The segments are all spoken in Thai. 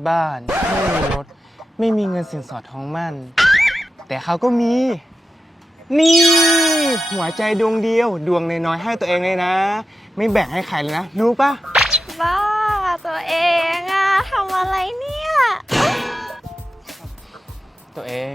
เขาจะไม่มีบ้าน ไม่มีรถ ไม่มีเงินสินสอดทองมั่น แต่เขาก็มี นี่ หัวใจดวงเดียว ดวงน้อยๆให้ตัวเองเลยนะ ไม่แบ่งให้ใครเลยนะ รู้ปะบ้าตัวเองอะทำอะไรเนี่ย ตัวเอง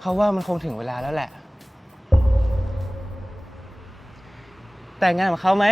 เขาว่ามันคงถึงเวลาแล้วแหละ แต่งงานกับเขาไหม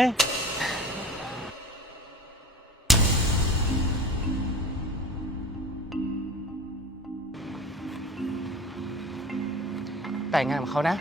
แต่งงานกับเขานะ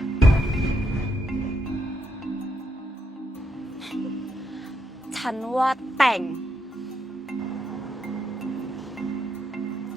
ฉันว่าแต่ง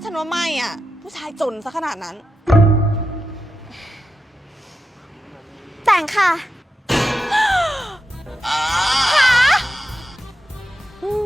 ฉันว่าไม่อะ ผู้ชายจนซะขนาดนั้น แต่งค่ะ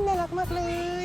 น่ารักมากเลย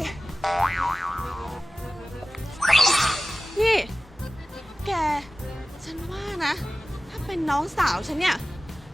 นี่ แก ฉันว่านะถ้า เป็นน้องสาวฉันเนี่ย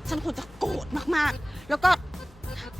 ฉันคงจะโกรธมากๆ แล้วก็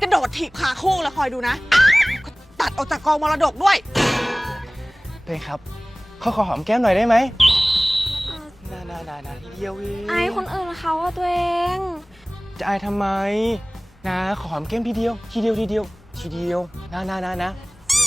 กระโดดถีบขาคู่แล้วคอยดูนะก็ตัดออกจากกองมรดกด้วยตัวเองครับเขาขอหอมแก้มหน่อยได้ไหมนานานานาทีเดียวเองไอายคนอื่นเขาอะตัวเอง จะอายทำไม นะขอหอมแก้มทีเดียว ทีเดียวทีเดียว ทีเดียวนะนะนะนะ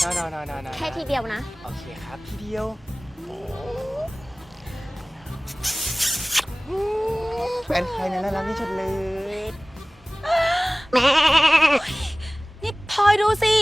นะนะนะนะนะแค่ทีเดียวนะ โอเคครับทีเดียว แฟนใครนะน่ารักที่สุดเลยนี่พลอยดูสิ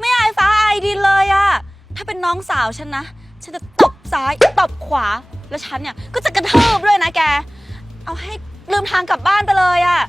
ไม่อายฟ้าอายดินเลยอะถ้าเป็นน้องสาวฉันนะ ฉันจะตบซ้ายตบขวา แล้วฉันเนี่ย ก็จะกระเทิบด้วยนะแก เอาให้ลืมทางกลับบ้านไปเลยอะ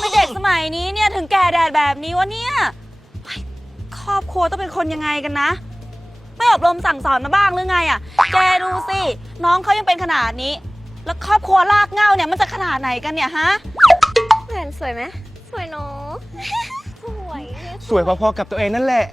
ไม่เด็กสมัยนี้เนี่ยถึงแก่แดดแบบนี้วะเนี่ยเฮ้ยครอบครัวต้องเป็นคนยังไงกันนะ ไม่อบรมสั่งสอนมาบ้างหรือไงอะแกดูสิ น้องเขายังเป็นขนาดนี้ แล้วครอบครัวลากเหง่าเนี่ยมันจะขนาดไหนกันเนี่ยฮะ แหวนสวยไหมสวยเนาะ สวยสวยพอๆกับตัวเองนั่นแหละ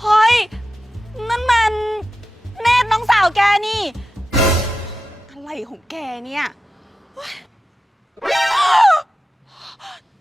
เฮ้ย นั่นมันเนตรน้องสาวแกนี่ อะไรของแกเนี่ยเฮ้ย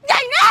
ใหญ่แน่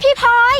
พี่พลอย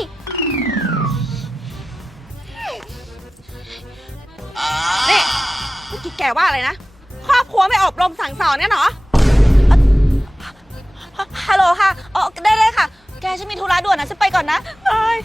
นี่เมื่อกี้แกว่าอะไรนะ ครอบครัวไม่อบรมสั่งสอนเนี่ยเหรอฮฮัลโหลค่ะอ๋อได้เลยค่ะ แกฉันมีธุระด่วนนะฉันไปก่อนนะบาย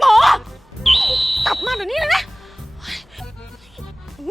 หมอกลับมาเดี๋ยวนี้เลยนะ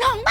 น้องบ่า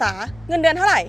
ษาเงินเดือนเท่าไหร่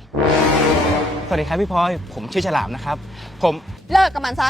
สวัสดีครับพี่พลอย ผมชื่อฉลามนะครับ ผมเลิกกับมันซะ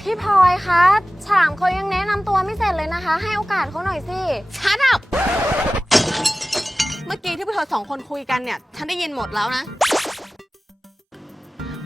พี่พลอยคะฉลามเขายังแนะนำตัวไม่เสร็จเลยนะคะ ให้โอกาสเขาหน่อยสิ ชัดอับเมื่อกี้ที่พวกเธอสองคนคุยกันเนี่ย ฉันได้ยินหมดแล้วนะ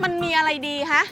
มันมีอะไรดีฮะ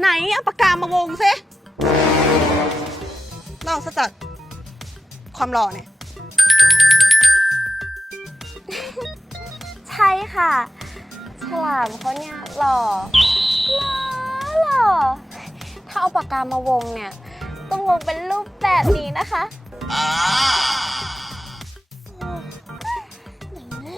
ไหนเอาปากกามาวงซินอกจากความหล่อเนี่ย ใช่ค่ะ ฉลามเขาเนี่ยหล่อหล่อหล่อถ้าเอาปากกามาวงเนี่ย ต้องวงเป็นรูปแบบนี้นะคะ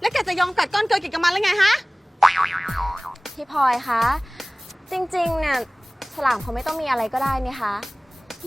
แล้วแกจะยอมกัดก้อนเกลือกินกับมันแล้วไงฮะ พี่พลอยคะ จริงๆ เนี่ยฉลามเขาไม่ต้องมีอะไรก็ได้นี่คะ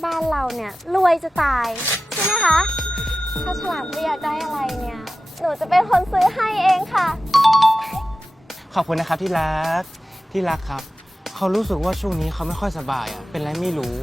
บ้านเราเนี่ยรวยจะตาย ใช่ไหมคะ ถ้าฉลามเขาอยากได้อะไรเนี่ย หนูจะเป็นคนซื้อให้เองค่ะ ขอบคุณนะครับที่รัก ที่รักครับ เขารู้สึกว่าช่วงนี้เขาไม่ค่อยสบายอะ เป็นไรไม่รู้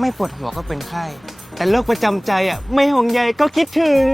ไม่ปวดหัวก็เป็นไข้ แต่โรคประจำใจอะ ไม่ห่วงใยก็คิดถึง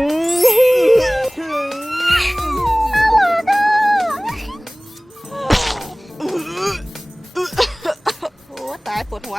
ถึงโอ้ตายปวดหัว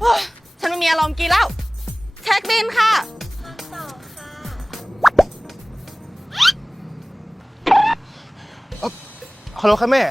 โอ้ยฉันไม่มีอารมณ์กินแล้ว เช็คบินค่ะ ฮัลโหลครับแม่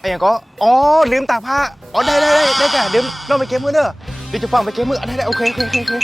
ไอ้อย่างก็อ๋อลืมตากผ้าอ๋อได้ได้ได้ได้จ้ะเดี๋ยวน้องไปเก็บมือเด้อเดี๋ยวจะฟังไปเก็บมืออะได้ได้โอเคโอเคโอเคโอเค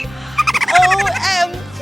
OMG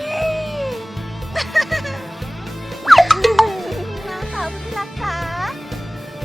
นะคะคุณที่รักคะ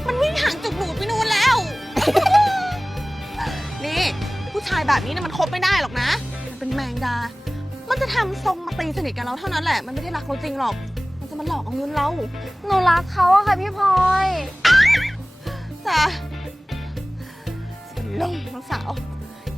มันวิ่งห่างจุกหนูไปนู่นแล้ว นี่ ผู้ชายแบบนี้เนี่ยมันคบไม่ได้หรอกนะ มันเป็นแมงดา มันจะทำทรงมาตีสนิทกับเราเท่านั้นแหละ มันไม่ได้รักเราจริงหรอก มันจะมาหลอกเอาเงินเรา หนูรักเขาอะค่ะพี่พลอย จ้ะจะเป็นลมน้องสาว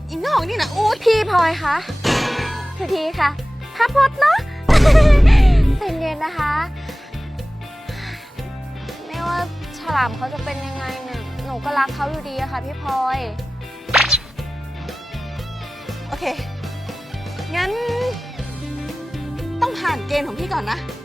อีน้องนี่นะอู้พี่พลอยคะคือทีค่ะพับพดเนาะใจเย็นนะคะ ไม่ว่าฉลามเขาจะเป็นยังไงเนี่ยหนูก็รักเขาอยู่ดีอะค่ะพี่พลอย โอเค งั้น ต้องผ่านเกณฑ์ของพี่ก่อนนะค่ะ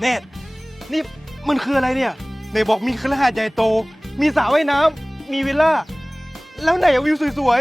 เนตนี่มันคืออะไรเนี่ยไหนบอกมีคฤหาสน์ใหญ่โต มีสระว่ายน้ำมีวิลล่า แล้วไหนอะวิวสวย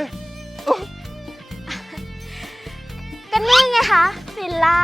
ก็นี่ไงคะวิลล่า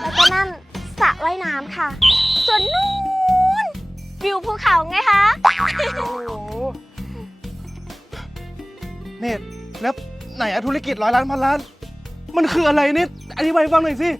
แล้วก็นั่นสระว่ายน้ำค่ะ ส่วนนู้นวิวภูเขาไงคะๆโอ้โหเนตแล้วไหนอะธุรกิจร้อยล้านพันล้าน มันคืออะไรเนตอธิบายให้ฟังหน่อยสิ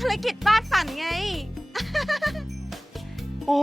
ธุรกิจบ้านฝันไง โอ้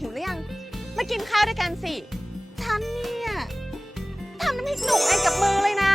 หิวหรือยัง มากินข้าวด้วยกันสิ ฉันเนี่ยทำน้ำพริกหนุ่มเองกับมือเลยนะ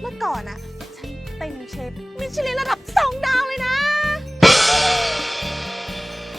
เมื่อก่อนอะฉันเป็นเชฟมิชลินระดับสองดาวเลยนะ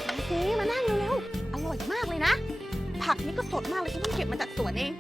มาสิมานั่งเร็วๆ อร่อยมากเลยนะ ผักนี่ก็สดมากเลยฉันเพิ่งเก็บมาจากสวนเอง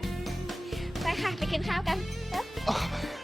ไปค่ะ ไปกินข้าวกันกิน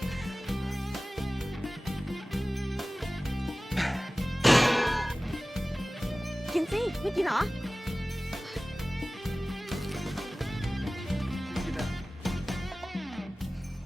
สิ ไม่กินเหรอ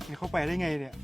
นี่เข้าไปได้ไงเนี่ย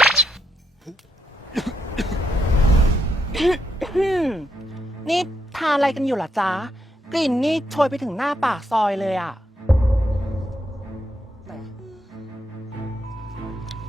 นี่ทานอะไรกันอยู่ล่ะจ๊ะ กลิ่นนี่โชยไปถึงหน้าปากซอยเลยอะ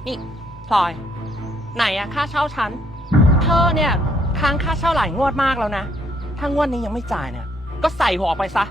นี่พลอย ไหนอะค่าเช่าฉัน เธอเนี่ยค้างค่าเช่าหลายงวดมากแล้วนะ ถ้างวดนี้ยังไม่จ่ายเนี่ย ก็ใส่หัวออกไปซะ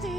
เจ๊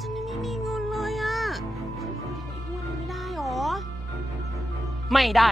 ฉันยังไม่มีเงินเลยอะฉันขออีกวันไม่ได้หรอ ไม่ได้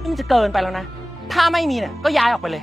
นี่มันจะเกินไปแล้วนะ ถ้าไม่มีเนี่ยก็ย้ายออกไปเลย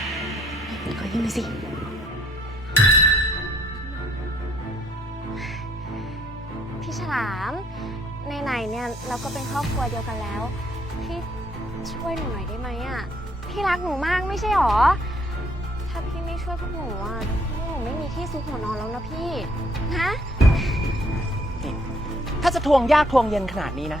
ทวงยากทวงเย็นขนาดนี้นะ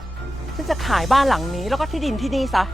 ฉันจะขายบ้านหลังนี้แล้วก็ที่ดินที่นี่ซะ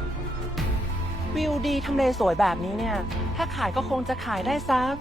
วิวดีทำเลสวยแบบนี้เนี่ย ถ้าขายก็คงจะขายได้สัก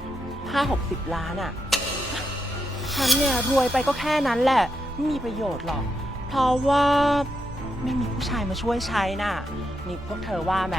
ห้าหกสิบล้านอะ่ะ ฉันเนี่ยรวยไปก็แค่นั้นแหละ ไม่มีประโยชน์หรอก เพราะว่าไม่มีผู้ชายมาช่วยใช้น่ะ นี่พวกเธอว่าไหม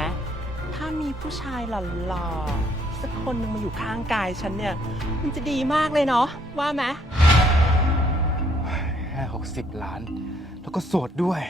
ถ้ามีผู้ชายหล่อๆสักคนหนึงมาอยู่ข้างกายฉันเนี่ย มันจะดีมากเลยเนาะว่าไหม ห้าหกสิบล้าน แล้วก็โสดด้วย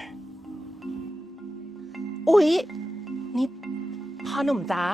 อุ๊ย นี่พ่อหนุ่มจ้า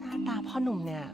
หน้าตาพ่อหนุ่มเนี่ย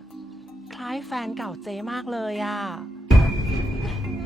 คล้ายแฟนเก่าเจมากเลยอะ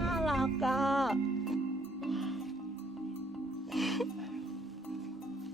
น่ารักอะ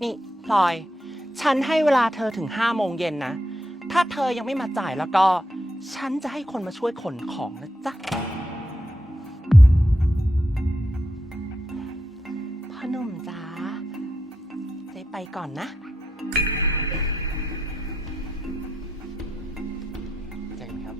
นี่พลอย ฉันให้เวลาเธอถึงห้าโมงเย็นนะ ถ้าเธอยังไม่มาจ่ายแล้วก็ ฉันจะให้คนมาช่วยขนของนะจ๊ะ พ่อหนุ่มจ้าเจ๊ไปก่อนนะเจ๋งครับ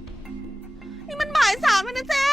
นี่มันบ่ายสามแล้วนะเจ๊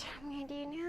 ทำไงดีเนี่ย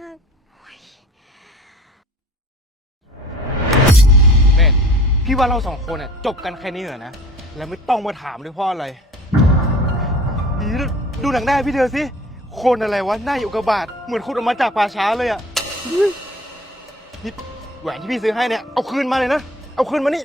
เนี่ยพี่ว่าเราสองคนน่ะจบกันแค่นี้เหรอนะ แล้วไม่ต้องมาถามด้วยเพ่ออะไรอีดูหนังได้พี่เธอสิ คนอะไรวะหน้าอยู่กระบาด เหมือนคุณออกมาจากป่าช้าเลยอะเฮ้ย นี่แหวนที่พี่ซื้อให้เนี่ย เอาคืนมาเลยนะ เอาคืนมานี่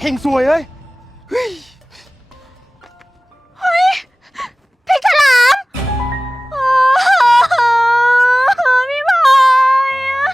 เฮงซวยเอ้ยพี่ฉลามโอ้โหพี่พลอยอะ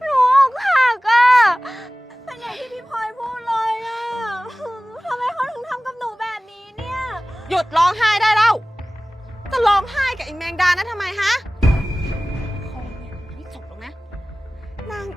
หนูอกหักอะเป็นอย่างที่พี่พลอยพูดเลยอะทำไมเขาถึงทำกับหนูแบบนี้เนี่ย หยุดร้องไห้ได้แล้ว จะร้องไห้กับไอ้แมงดานั้นทำไมฮะ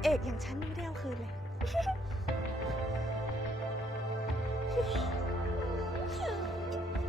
เอกอย่างฉันไม่ได้เอาคืนเลย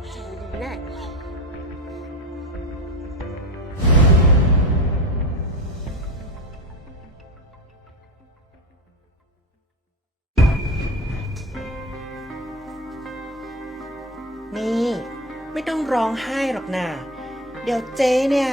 เจดีแน่นี่ไม่ต้องร้องไห้หรอกนะเดี๋ยวเจ๊เนี่ย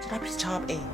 จะรับผิดชอบเอง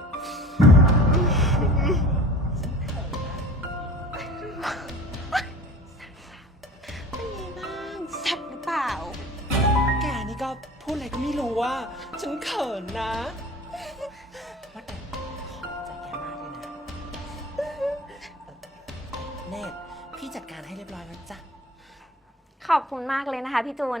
มากเลยนะคะพี่จูน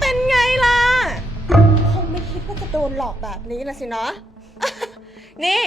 เป็นไงล่ะ คงไม่คิดว่าจะโดนหลอกแบบนี้ละสิเนาะ นี่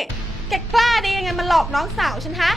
แกกล้าได้ยังไงมาหลอกน้องสาวฉันฮะ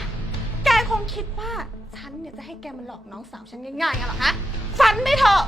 แกคงคิดว่าฉันเนี่ยจะให้แกมาหลอกน้องสาวฉันง่ายๆกันหรอฮะฝันไม่เถอะ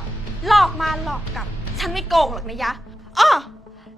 หลอกมาหลอกกลับ ฉันไม่โกงหรอกนะยะอ้อ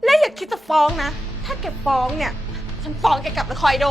และอย่าคิดจะฟ้องนะ ถ้าแกฟ้องเนี่ย ฉันฟ้องแกกลับไปคอยดู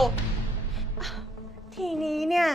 ทีนี้เนี่ย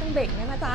ต้องเบ่งแล้วนะจ๊ะ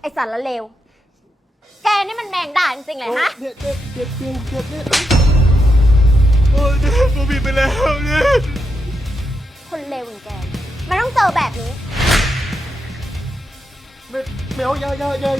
ไอสารละเลว แกนี่มันแมงด่าจริงๆเลยฮะ เนี่ยเนี่ยเจ็บเจ็บเจ็บเนี่ยโอ้ยเนี่ยผมผิดไปแล้วเนี่ยคนเลวอย่างแก มันต้องเจอแบบนี้ ไม่ไม่เอาอย่าอย่าอย่า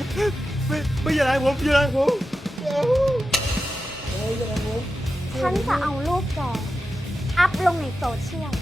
ไม่ไม่อย่าไล่ผมอย่าไล่ผมอย่าอย่าไล่ผม ฉันจะเอารูปแก อัพลงในโซเชียล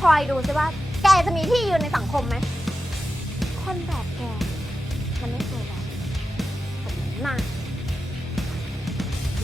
คอยดูสิว่า แกจะมีที่ยืนในสังคมไหม คนแบบแก มันไม่เคยแบบสมหน้า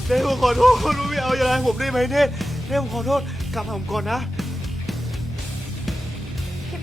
เน่ผมขอโทษคุณไม่เอาอย่าไล่ผมได้ไหมเน่เน่ผมขอโทษกลับมาผมก่อนนะ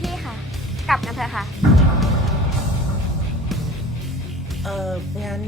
พี่ๆค่ะ กลับกันเถอะค่ะ เอองั้น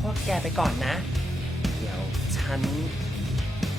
พวกแกไปก่อนนะ เดี๋ยวฉัน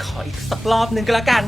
ขออีกสักรอบหนึ่งก็แล้วกัน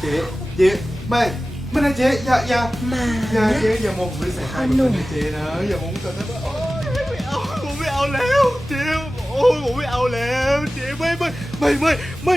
เจ๊เจ๊ไม่ไม่นะเจ๊อย่าอย่ามาอย่าเจ๊อย่ามองผมด้วยสายตาแบบนั้นนะเจ๊นะอย่ามองแต่ถ้าโอ๊ยไม่เอาผมไม่เอาแล้วเจ๊โอ้ยผมไม่เอาแล้วเจ๊ไม่ไม่ไม่ไม่ไม่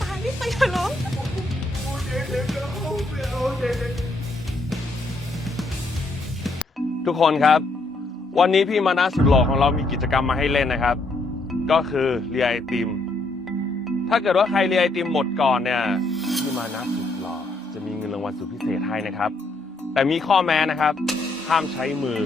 ตายนี่ไปเถอะน้องเจ๊เจ๊ไม่เอาไม่เอาเจ๊ ทุกคนครับ วันนี้พี่มานะสุดหล่อของเรามีกิจกรรมมาให้เล่นนะครับ ก็คือเลียไอติม ถ้าเกิดว่าใครเลียไอติมหมดก่อนเนี่ยพี่มานะสุดหล่อจะมีเงินรางวัลสุดพิเศษให้นะครับ แต่มีข้อแม้นะครับห้ามใช้มือ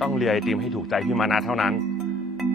ต้องเลียไอติมให้ถูกใจพี่มานะเท่านั้น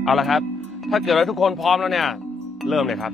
เอาละครับ ถ้าเกิดว่าทุกคนพร้อมแล้วเนี่ย เริ่มเลยครับ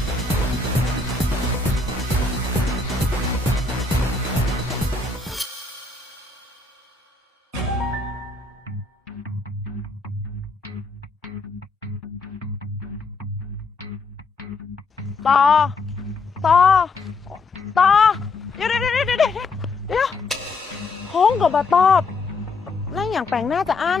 อย่างแปลงหน้าจะอัน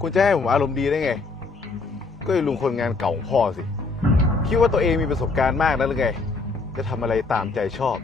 คุณจะให้ผมอารมณ์ดีได้ไง ก็ไอ้ลุงคนงานเก่าของพ่อสิ คิดว่าตัวเองมีประสบการณ์มากนะหรือไง จะทำอะไรตามใจชอบ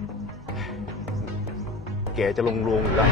แกจะลงลวงอยู่แล้ว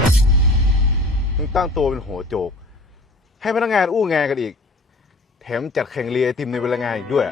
ยังตั้งตัวเป็นหัวโจก ให้พนักงานอู้งานกันอีก แถมจัดแข่งเรียไอติมในเวลางานอีกด้วย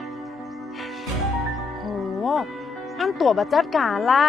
โห อันตัวบัจัดการล่ะ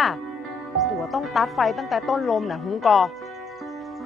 ตัวต้องตัดไฟตั้งแต่ต้นลมนะหูกอ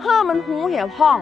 เฮ้อมันหูเหี่ยวพ่อง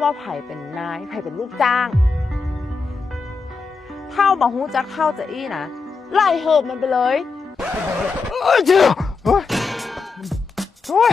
ว่าไผ่เป็นนายไผ่เป็นลูกจ้าง เท่าบะหูจักเท่าจะอี้นะไล่เหิบมันไปเลยเอ้ยเจ้าโอ้ยโอ้ย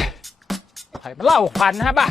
ไผ่มันเล่าพันนะป่ะ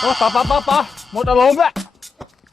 โอ้ปะปะปะปะหมดอารมณ์ละ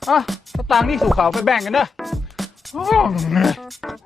อะสตางค์นี่สู่เขาไปแบ่งกันเด้อโอ้ยไอ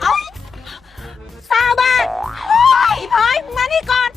เอาซาบาทเฮ้ยอีพลอยมึงมานี่ก่อน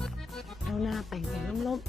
เอาหน้าแปลงใส่ล่มๆ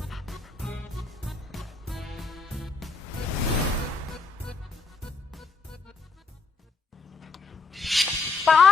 ป้า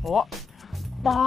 โอ้ปอ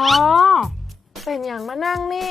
เป็นอย่างมานั่งนี่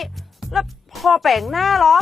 แล้วพอแปลงหน้าเหรอ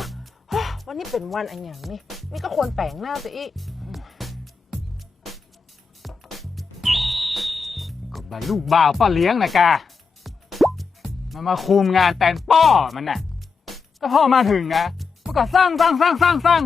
ฮะวันนี้เป็นวันอันอย่างนี่ นี่ก็ควรแปลงหน้าสิอี บาลูกบ่าวป้าเลี้ยงนะกามันมาคุมงานแต่งป้อมันน่ะ ก็พ่อมาถึงนะมันก็สร้างสร้างสร้างสร้างสร้าง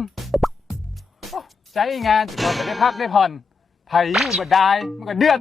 โอ้ใจงานจะพอจะได้พักได้ผ่อนไผ่ยู่บดายมันก็เดือด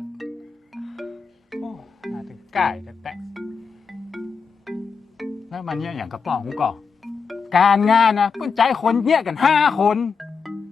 โอ้มาถึงใกล้จะแตะแล้วมันเนี่ยอย่างกระป๋องกูก่อการงานนะเพิ่นใจคนเนี่ยกันห้าคน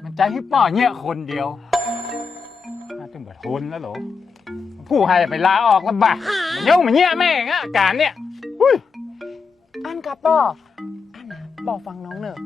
มันใจให้ป้อเนี่ยคนเดียวน่าถึงเบิดทนแล้วหรอ ผู้ให้ไปลาออกแล้วบ่ะมันยุ่งมันเงี้ยแม่งอะการเนี่ยอันกับปออันนะปอฟังน้องเนอะ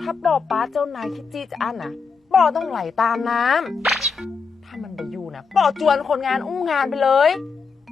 ถ้าปอป้าเจ้านายคิดจี้จะอันนะปอต้องไหลตามน้ำถ้ามันไปอยู่นะปอจวนคนงานอู้งานไปเลย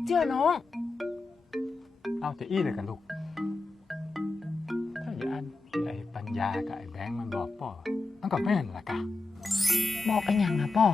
เชื่อน้อง เอาแต่อี้เลยกันลูกถ้าอย่างอันที่ไอ้ปัญญากับไอ้แบงค์มันบอกป่อมันก็แม่นละกะบอกไอ้ยังนะปอ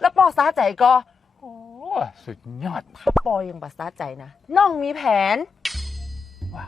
แล้วปอซาใจก็โอ้สุดยอดถ้าปอยังบัสซาใจนะน้องมีแผนว่า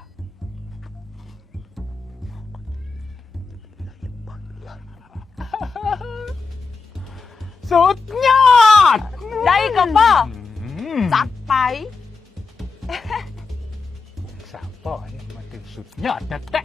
สุดยอด ได้กับปออืมจัดไปสาวป่อเนี่ยมาถึงสุดยอดแต่แต่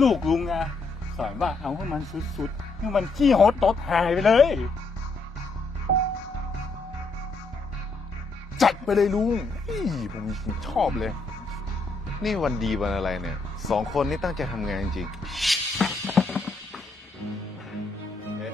ลูกลุงอะสอนว่าเอาให้มันสุดๆให้มันขี้โหดตดหายไปเลย จัดไปเลยลุงอี้ผมชอบเลย นี่วันดีวันอะไรเนี่ยสองคนนี่ตั้งใจทำงานจริงๆเอ๊ะ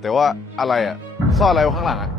แต่ว่าอะไรอะซ่อนอะไรไว้ข้างหลังอะ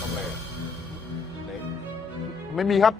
ทำอะไรอะไหนไม่มีครับ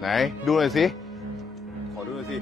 ไหน ดูหน่อยสิ ขอดูหน่อยสิ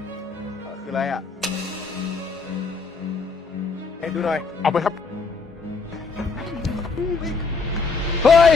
คืออะไรอะให้ดูหน่อย เอาไปครับ เฮ้ย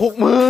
หกมือ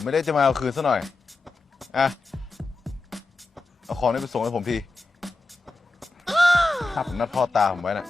ผมไม่ได้จะมาเอาคืนซะหน่อย อะ เอาของนี้ไปส่งให้ผมทีครับผมนัดพ่อตาผมไว้น่ะ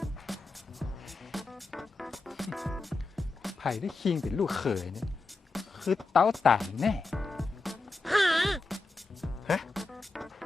ไผ่ได้คิงเป็นลูกเขยเนี่ย คือเต้าต่างแน่ฮะ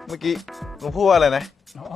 เมื่อกี้ลุงพูดว่าอะไรนะ อ๋อ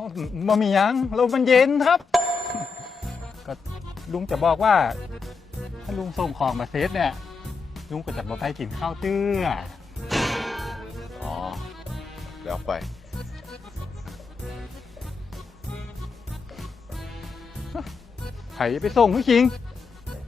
มามีหยังลมมันเย็นครับ ก็ลุงจะบอกว่า ถ้าลุงส่งของมาเซตเนี่ย ลุงก็จะมาไปกินข้าวเตื้ออ๋อเดี๋ยวไปไผไปส่งพี่คิง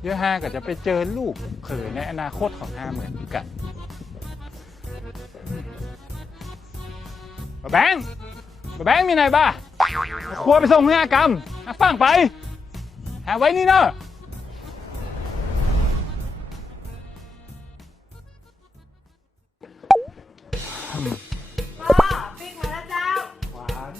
เดี๋ยวฮาก็จะไปเจอลูกเขยในอนาคตของฮาเหมือนกันบแบงค์บแบงค์มีไหนบ้าครัวไปส่งให้อากรรมอาฟังไปหาไว้นี่เนอะ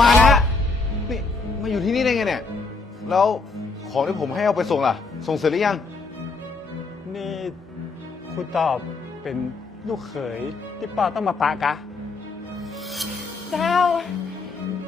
มานะนี่มาอยู่ที่นี่ได้ไงเนี่ย แล้วของที่ผมให้เอาไปส่งล่ะ ส่งเสร็จหรือยัง นี่คุณตอบเป็นลูกเขยที่ป้าต้องมาปะกะ เจ้า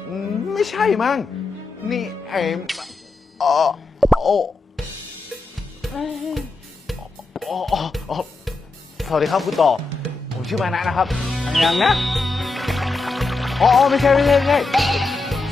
อืมไม่ใช่มั้ง นี่ไอ้เออโอ้อ๋ออ๋ออ๋อสวัสดีครับคุณต่อ ผมชื่อมานะนะครับอย่างนะ อ๋ออ๋อไม่ใช่ไม่ใช่ไม่ใช่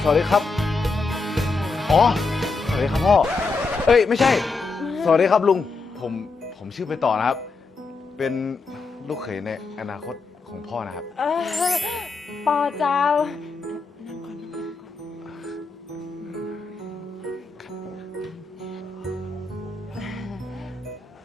สวัสดีครับ อ๋อ สวัสดีครับพ่อ เอ้ย ไม่ใช่ สวัสดีครับลุง ผมผมชื่อไปต่อนะครับ เป็นลูกเขยในอนาคตของพ่อนะครับ เออปอเจ้า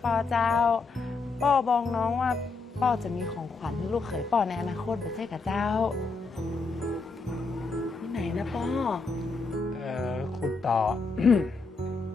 ปอเจ้าป้อบอกน้องว่าป้อจะมีของขวัญให้ลูกเขยป้อในอนาคตไม่ใช่กับเจ้าที่ ไหนนะป้อเอ่อคุณต่อ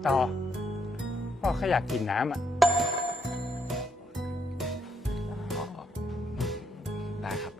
ต่อ พ่อแค่อยากกินน้ำอะ ได้ครับ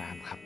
น้ำครับ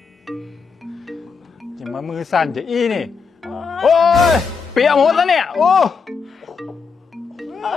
จะมามือสั่นจะอี้นี่ โอ้ย เปียกหมดแล้วเนี่ย โอ้ เอ่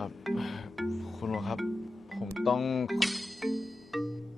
อคุณลุงครับ ผมต้อง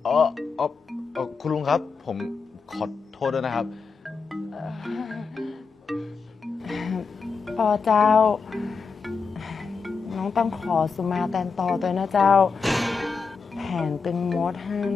เออเออเออคุณลุงครับ ผมขอโทษด้วยนะครับ ปอเจ้า น้องต้องขอสุมาแตนต่อตัวนะเจ้า แผนตึงมดฮัน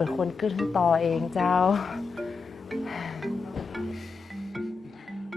เป็นคนกึ้นต่อเองเจ้า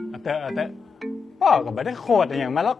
เอาแต่เอาแต่พ่อก็ไม่ได้โคตรอย่างมาหรอก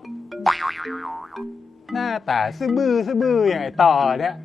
หน้าตาซื่อบื้อซื่อบื้ออย่างไอต่อเนี่ย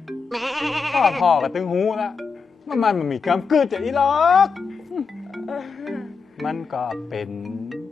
พ่อพ่อกับตึงหูแล้วว่ามันมันมีกำกึดอย่างนี้หรอก มันก็เป็น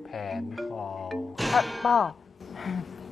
แผนของเอ่อป้อ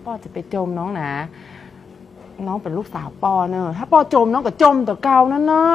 ป้อจะไปจมน้องนะน้องเป็นลูกสาวป้อเนอะถ้าป้อจมน้องก็จมแต่เก่านั่นเนอะ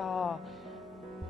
ต่อ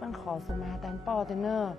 มันขอสมาแตนป้อเตเนอร์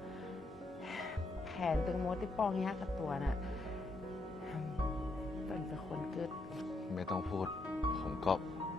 แผนตึงมดที่ป้อเงี้ยกับตัวน่ะเป็นเป็นคนกึดไม่ต้องพูด ผมก็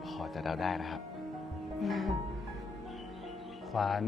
พอจะเดาได้นะครับ ขวัญ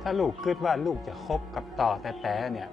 ถ้าลูกคิดว่าลูกจะคบกับต่อแต่แต่เนี่ย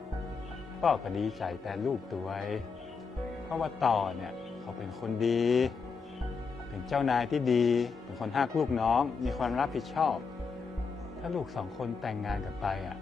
พ่อก็ดีใจแต่ลูกตัวเองเพราะว่าต่อเนี่ย เขาเป็นคนดี เป็นเจ้านายที่ดี เป็นคนห้าลูกน้อง มีความรับผิดชอบ ถ้าลูกสองคนแต่งงานกันไปอะ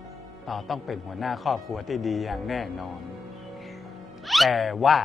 ต่อต้องเป็นหัวหน้าครอบครัวที่ดีอย่างแน่นอน แต่ว่า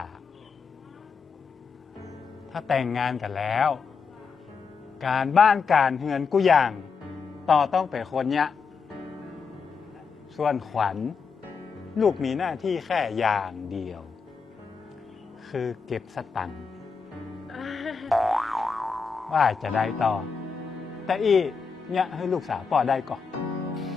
ถ้าแต่งงานกันแล้ว การบ้านการเฮือนกูอย่าง ต่อต้องเป็นคนเนี้ยส่วนขวัญ ลูกมีหน้าที่แค่อย่างเดียว คือเก็บสตังค์ ว่าจะได้ต่อ แต่อีเนี่ยให้ลูกสาวปอได้ก่อน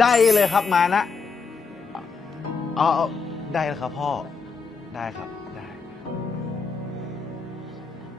ได้เลยครับมานะอ๋ออ๋อได้แล้วครับพ่อ ได้ครับ ได้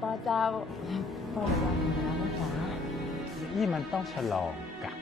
ป้อเจ้าป้อระวังนะนะจ๊ะอีมันต้องฉลองกัน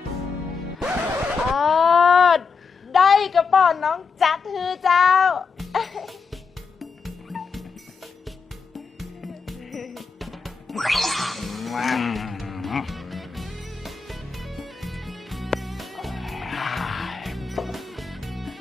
อ๋อได้กระป๋อน้องจัดฮือเจ้า มา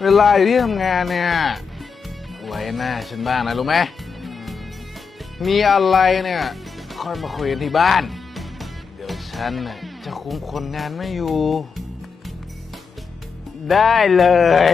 เวลาอยู่ที่ทำงานเนี่ย ไว้หน้าฉันบ้างนะรู้ไหม มีอะไรเนี่ย ค่อยมาคุยกันที่บ้าน เดี๋ยวฉันน่ะจะคุมคนงานไม่อยู่ ได้เลย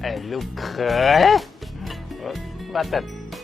ไอ้ลูกเขยเอ้อว่าแต่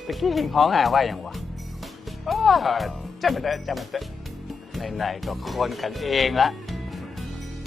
ตะกี้หิงห้องหาว่าอย่างวะ จะมันเถอะจะมันเถอะไหนๆก็คนกันเองละ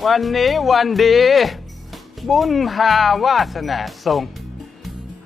วันนี้วันดี บุญพาวาสนาส่ง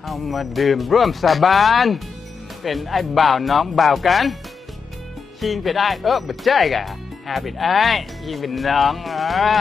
เอามาดื่มร่วมสาบาน เป็นไอ้บ่าวน้องบ่าวกัน คิงเป็นไอ้เออบัดใจกะหาเป็นไอ้คิงเป็นน้องอ้า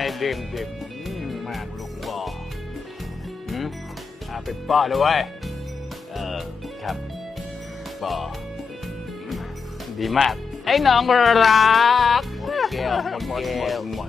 ยดื่มดื่มอืมากลูกบออืมหาเป็นป้อเลยเว้ยเออครับป้อ ดีมาก ไอ้น้องรักหมดแก้วหมดแก้วหมด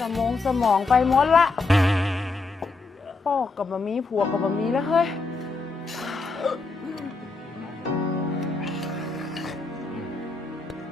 สมองสมองไปหมดละพ่อกับบะมีผัวกับบะมีแล้วเฮ้ย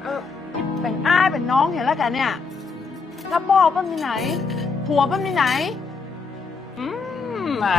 เออเป็นอ้ายเป็นน้องเห็นแล้วกันเนี่ยแล้วพ่อป้ามีไหน ผัวป้ามีไหน อืมอะ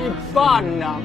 พี่ป้อนน้อง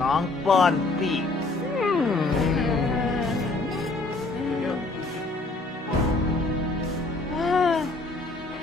น้องป้อนปีก